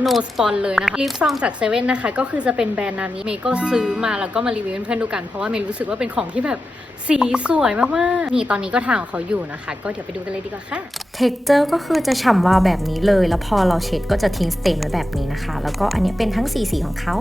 โนสปอนเลยนะคะลิปซองจากเซเว่นนะคะ ก็คือจะเป็นแบรนด์นามนี้เมย์ก็ซื้อมาแล้วก็มารีวิวเพื่อนๆดูกันเพราะว่าเมย์รู้สึกว่าเป็นของที่แบบสีสวยมากๆ นี่ตอนนี้ก็ทางของเขาอยู่นะคะ ก็เดี๋ยวไปดูกันเลยดีกว่าค่ะเท็กเจอร์ก็คือจะฉ่ำวาวแบบนี้เลย แล้วพอเราเช็ดก็จะทิ้งสเต็มไว้แบบนี้นะคะ แล้วก็อันนี้เป็นทั้งสีสีของเขา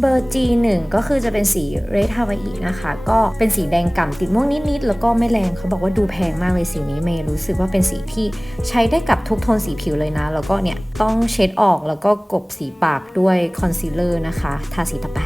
เบอร์ G1 ก็คือจะเป็นสี Red Hawaii นะคะ ก็เป็นสีแดงก่ำติดม่วงนิดๆ แล้วก็ไม่แรงเขาบอกว่าดูแพงมากเลยสีนี้เมย์รู้สึกว่าเป็นสีที่ใช้ได้กับทุกโทนสีผิวเลยนะ แล้วก็เนี่ย ต้องเช็ดออกแล้วก็กบสีปากด้วยคอนซีลเลอร์นะคะ ทาสีต่อไป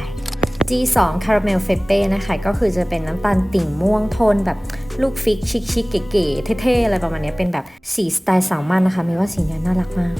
G2 Caramel Frappe นะคะ ก็คือจะเป็นน้ำตาลติ่งม่วงโทนแบบลูกฟิกชิคๆเก๋ๆเท่ๆอะไรประมาณนี้เป็นแบบสีสไตล์สาวมันนะคะเมย์ว่าสีนี้น่ารักมาก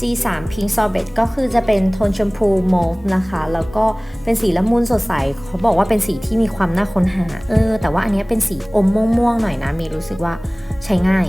G3 Pink Sorbet ก็คือจะเป็นโทนชมพูมอฟนะคะ แล้วก็เป็นสีละมุนสดใส เขาบอกว่าเป็นสีที่มีความน่าค้นหา เออ แต่ว่าอันนี้เป็นสีอมม่วงๆหน่อยนะเมย์รู้สึกว่าใช้ง่าย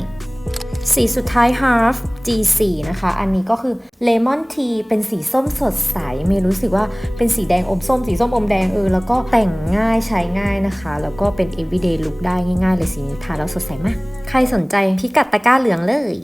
สีสุดท้าย Half G4 นะคะ อันนี้ก็คือ Lemon Tea เป็นสีส้มสดใส เมย์รู้สึกว่าเป็นสีแดงอมส้ม สีส้มอมแดงเออ แล้วก็แต่งง่ายใช้ง่ายนะคะ แล้วก็เป็น everyday look ได้ง่ายๆเลยสีนี้ทาแล้วสดใสมาก ใครสนใจพิกัดตะกร้าเหลืองเลย